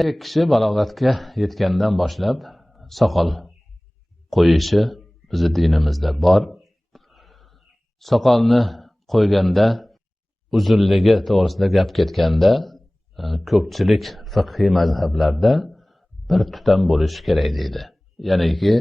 er kishi balog'atga yetgandan boshlab soqol qo'yishi bizni dinimizda bor. Soqolni qo'yganda uzunligi to'g'risida gap ketganda e, ko'pchilik fiqhiy mazhablarda bir tutam bo'lishi kerak deydi. Ya'niki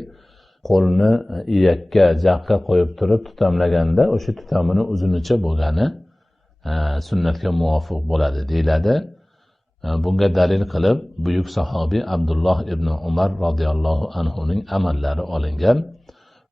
qo'lni iyakka jaqqa qo'yib turib tutamlaganda o'sha tutamini uzunicha bo'lgani e, sunnatga muvofiq bo'ladi deyiladi. Bunga dalil qilib buyuk sahobiy abdulloh ibn umar roziyallohu anhuning amallari olingan.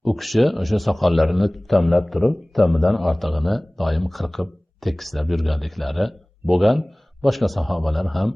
U kishi o'sha soqollarini tutamlab turib tutamidan ortig'ini doim qirqib tekislab yurganliklari bo'lgan. Boshqa sahobalar ham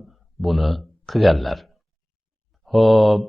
buni qilganlar. Ho'p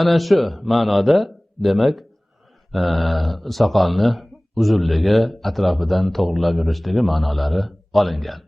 ana shu ma'noda demak e, soqolni uzunligi atrofidan to'g'irlab yurishligi ma'nolari olingan.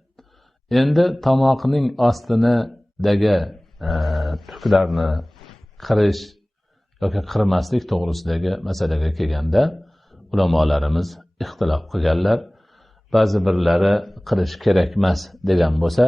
Endi tomoqning ostinidagi e, tuklarni qirish yoki qirmaslik to'g'risidagi masalaga kelganda ulamolarimiz ixtilof qilganlar. Ba'zi birlari qirish kerak emas degan bo'lsa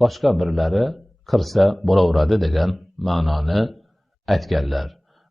boshqa birlari qirsa bo'laveradi degan ma'noni aytganlar.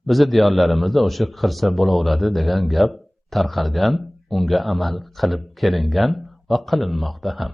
Bizni diyorlarimizda o'sha qirsa bo'laveradi degan gap tarqalgan unga amal qilib kelingan va qilinmoqda ham.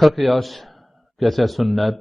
Qirq yoshgacha sunnat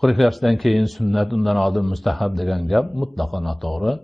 qirq yoshdan keyin sunnat undan oldin mustahab degan gap mutlaqo noto'g'ri.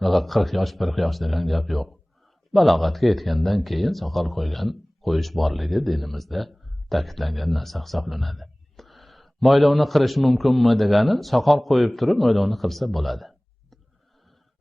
Unaqa qirq yosh qirq yosh degan gap yo'q. Balog'atga yetgandan keyin soqol qo'ygan qo'yish borligi dinimizda ta'kidlangan narsa hisoblanadi. Mo'ylovni qirish mumkinmi degani soqol qo'yib turib mo'ylovni qirsa bo'ladi.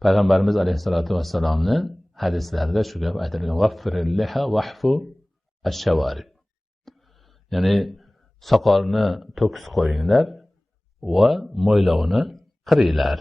Payg'ambarimiz alayhissalotu vassalomni hadislarida shu gap aytilgan ya'ni soqolni to'kis qo'yinglar va mo'ylovni qiringlar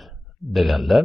deganlar.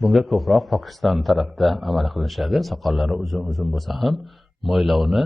Bunga ko'proq pokiston tarafda amal qilinishadi. Soqollari uzun uzun bo'lsa ham mo'ylovni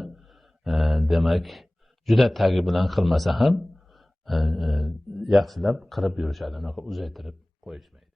e, demak juda tagi bilan qilmasa ham e, e, yaxshilab qirib yurishadi. Unaqa uzaytirib qo'yishmaydi.